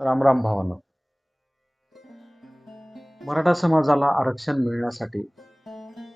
रामराम भावानं. मराठा समाजाला आरक्षण मिळण्यासाठी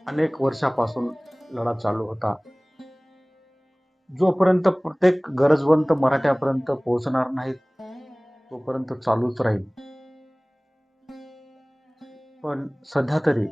अनेक वर्षापासून लढा चालू होता. जोपर्यंत प्रत्येक गरजवंत मराठ्यापर्यंत पोहोचणार नाहीत तोपर्यंत चालूच राहील. पण सध्या तरी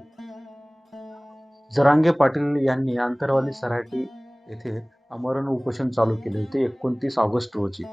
जरांगे पाटील यांनी आंतरवाली सराठी येथे अमरण उपोषण चालू केले होते एकोणतीस ऑगस्ट रोजी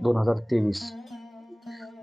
दोन हजार तेवीस.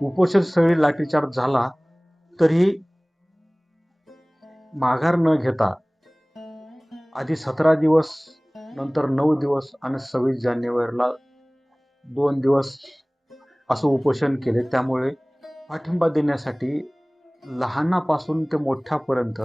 उपोषण स्थळी लाठीचार्ज झाला तरीही माघार न घेता आधी सतरा दिवस नंतर नऊ दिवस आणि सव्वीस जानेवारीला दोन दिवस असं उपोषण केले. त्यामुळे पाठिंबा देण्यासाठी लहानापासून ते मोठ्यापर्यंत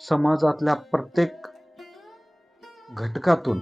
समाजातल्या प्रत्येक घटकातून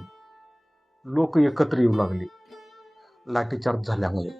लोक एकत्र येऊ लागले लाठीचार्ज झाल्यामुळे.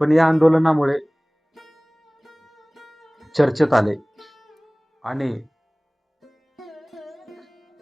पण या आंदोलनामुळे चर्चेत आले आणि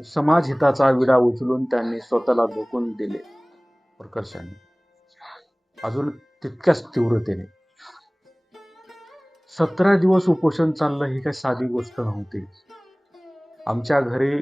समाज हिताचा विडा उचलून त्यांनी स्वतःला झोकून दिले. प्रकर्षाने अजून तितक्याच तीव्रतेने. सतरा दिवस उपोषण चाललं ही काही साधी गोष्ट नव्हती. आमच्या घरी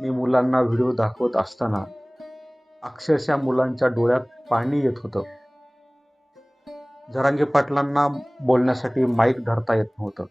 मी मुलांना व्हिडिओ दाखवत असताना अक्षरशः मुलांच्या डोळ्यात पाणी येत होतं. जरांगे पाटलांना बोलण्यासाठी माईक धरता येत नव्हतं.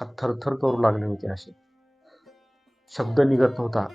हात थरथर करू लागले होते असे. शब्द निघत नव्हता.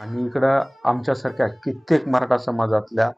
आणि इकडं आमच्यासारख्या कित्येक मराठा समाजातल्या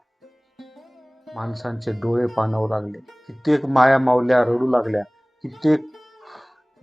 माणसांचे डोळे पाणावू लागले. कित्येक माया मावल्या रडू लागल्या. कित्येक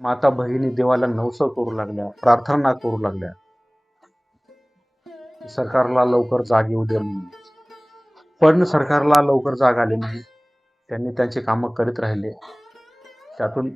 माता भगिनी देवाला नवसं करू लागल्या प्रार्थना करू लागल्या. सरकारला लवकर जाग येऊ दे म्हणून. पण सरकारला लवकर जाग आली नाही. त्यांनी त्यांची कामं करीत राहिले. त्यातून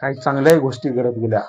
काही चांगल्याही गोष्टी घडत गेल्या.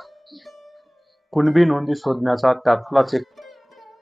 कुणबी नोंदी शोधण्याचा त्यातलाच एक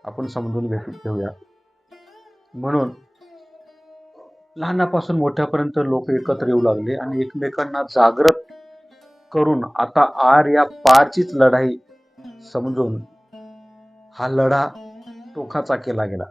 आपण समजून घेत घेऊया. म्हणून लहानापासून मोठ्यापर्यंत लोक एकत्र येऊ लागले आणि एकमेकांना जागृत करून आता आर या पारचीच लढाई समजून हा लढा टोकाचा केला गेला.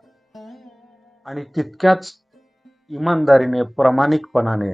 आणि तितक्याच इमानदारीने प्रामाणिकपणाने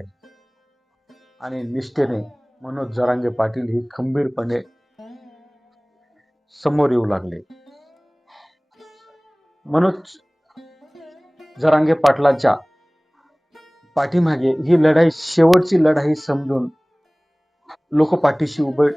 आणि निष्ठेने मनोज जरांगे पाटील ही खंबीरपणे समोर येऊ लागले. मनोज जरांगे पाटलाच्या पाठीमागे ही लढाई शेवटची लढाई समजून लोक पाठीशी उभे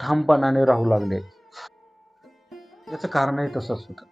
ठामपणाने राहू लागले. याचं कारणही तसंच होतं.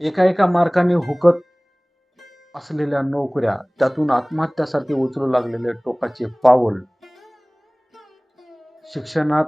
एका एका मार्काने हुकत असलेल्या नोकऱ्या त्यातून आत्महत्यासारखे उचलू लागलेले टोकाचे पाऊल शिक्षणात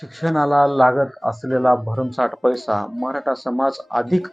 शिक्षणाला लागत असलेला भरमसाठ पैसा मराठा समाज अधिक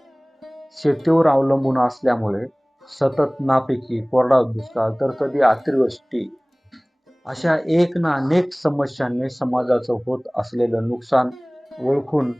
शेतीवर अवलंबून असल्यामुळे सतत नापिकी कोरडा दुष्काळ तर कधी अतिवृष्टी अशा एक ना अनेक समस्यांनी समाजाचं होत असलेलं नुकसान ओळखून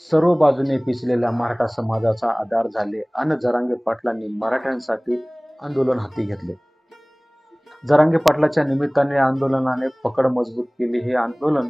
सर्व बाजूने पिचलेल्या मराठा समाजाचा आधार झाले आणि जरांगे पाटलांनी मराठ्यांसाठी आंदोलन हाती घेतले. जरांगे पाटलाच्या निमित्ताने आंदोलनाने पकड मजबूत केली. हे आंदोलन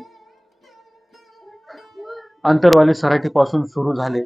आंतरवाली सराठीपासून सुरू झाले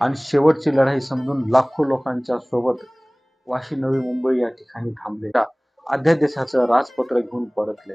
आणि शेवटची लढाई समजून लाखो लोकांच्या सोबत वाशी नवी मुंबई या ठिकाणी थांबले. अध्यादेशाचं राजपत्र घेऊन परतले.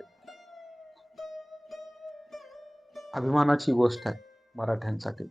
अभिमानाची गोष्ट आहे. मराठ्यांसाठी.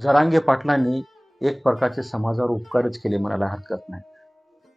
जरांगे पाटलांनी एक प्रकारचे समाजावर उपकारच केले म्हणायला हरकत नाही.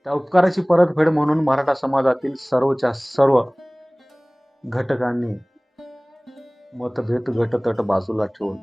त्या उपकाराची परतफेड म्हणून मराठा समाजातील सर्वच्या सर्व घटकांनी मतभेद गटतट बाजूला ठेवून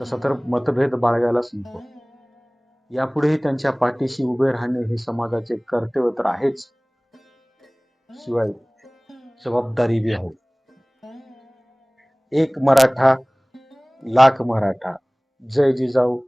तसं तर मतभेद बाळगायलाच नको. यापुढेही त्यांच्या पाठीशी उभे राहणे हे समाजाचे कर्तव्य तर आहेच. शिवाय जबाबदारी बी आहे. एक मराठा लाख मराठा. जय जिजाऊ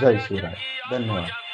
जय शिवराय. धन्यवाद.